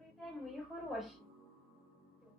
Добрий день, мої хороші.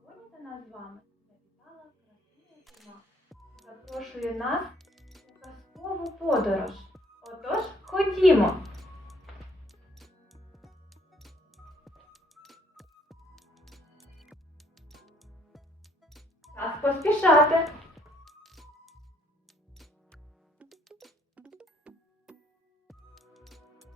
Сьогодні до нас з вами завітала красуня зима. Запрошує нас у казкову подорож. Отож, ходімо. Час поспішати.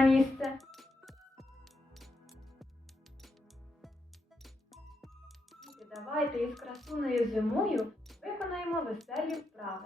На місце. Давайте із красуною зимою виконаємо веселі вправи.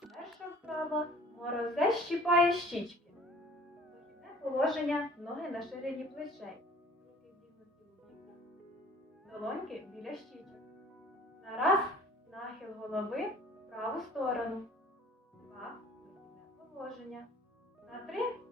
Перша вправа морозе щіпає щічки. Вихідне положення ноги на ширині плечей. Долоньки біля щічок. На раз нахил голови в праву сторону. Два вихідне положення. На три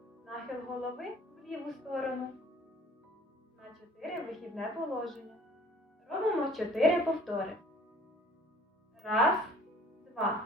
голови в ліву сторону. На чотири вихідне положення. Робимо чотири повтори. Раз, два,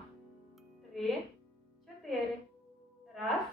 три, чотири. Раз,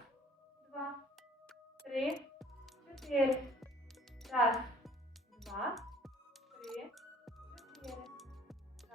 два, три, чотири. Раз, два, три, чотири.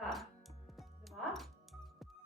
Раз, два,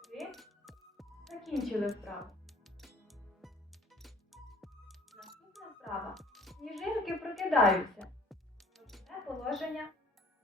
три. Закінчили вправу. Сніжинки прокидаються. Положення.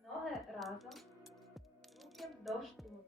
Ноги разом. Руки вдовж тулуба.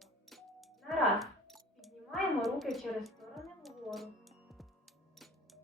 На раз. Піднімаємо руки через сторони вгору.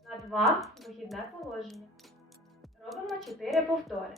На два. Вихідне положення. Робимо чотири повтори.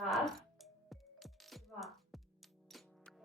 Раз. Два.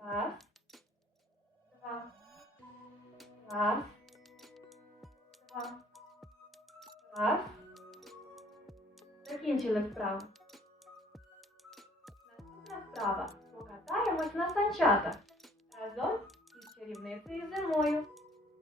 Раз. Два. Раз. Два. Раз. Закінчили вправу. Наступна вправа. Покатаємось на санчатах разом із чарівницею зимою.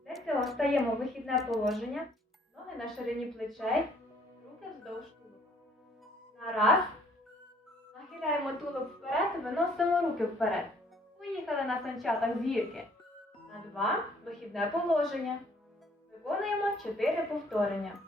Для цього стаємо вихідне положення, ноги на ширині плечей, руки вздовж тулуба. На раз. Нахиляємо тулуб вперед, виносимо руки вперед. Поїхали на санчатах з гірки. На два. Вихідне положення. Виконуємо чотири повторення.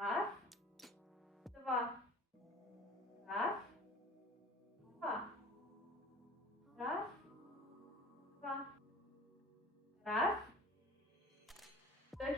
Раз,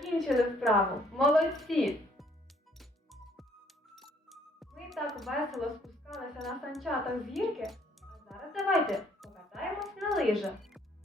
Закінчили вправу. Молодці. Ми так весело спускалися на санчатах з гірки, а зараз давайте покатаємось на лижах.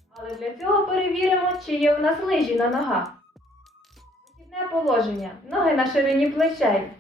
Але для цього перевіримо, чи є у нас лижі на ногах. Вихідне положення. Ноги на ширині плечей.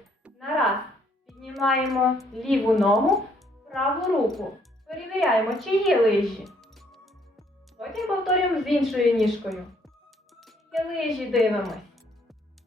На раз. Піднімаємо ліву ногу, праву руку. Перевіряємо, чи є лижі. Потім повторюємо з іншою ніжкою. Лижі дивимось.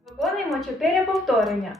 Виконуємо чотири повторення.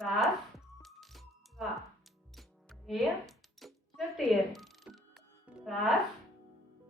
Раз, два, три, чотири. Раз,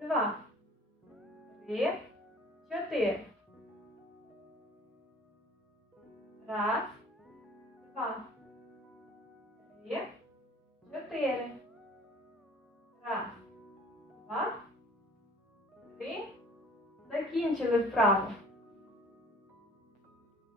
два, три, чотири. Раз, два, три, чотири. Закінчили вправо.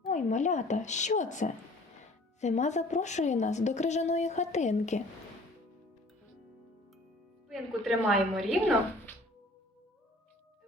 Ой, малята, що це? Зима запрошує нас до крижаної хатинки. Спинку тримаємо рівно.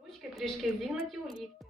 Ручки трішки зігнуті у лікті.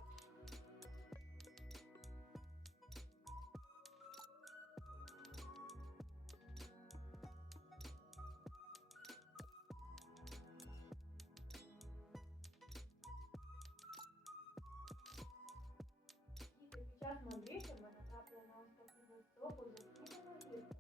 Час мандрівки ми натрапили на ось таку високу закріплену гірку.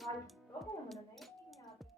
Давайте спробуємо на неї піднятися.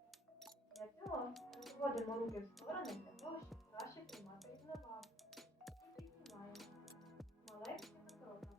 Для цього розводимо руки в сторони для того, щоб краще тримати рівновагу. І піднімаємо маленькими кроками.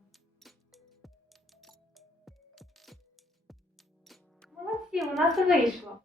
Молодці, у нас вийшло.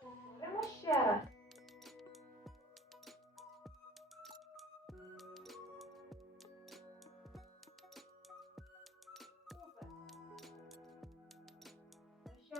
Повторимо ще раз.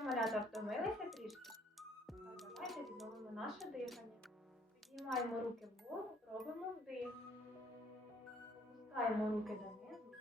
Малята, втомилися трішки? А давайте відновимо наше дихання. Піднімаємо руки вгору, робимо вдих. Опускаємо руки донизу.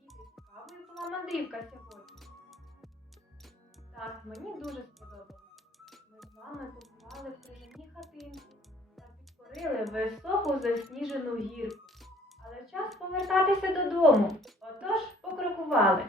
Діти, цікавою була мандрівка сьогодні. Так, мені дуже сподобалося. Ми з вами побували в крижаній хатинці та підкорили високу засніжену гірку. Але час повертатися додому. Отож покрокували.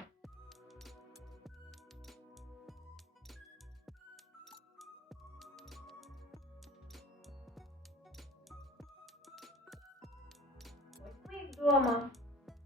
Ось ми вдома.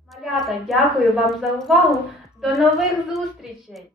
Малята, дякую вам за увагу. До нових зустрічей!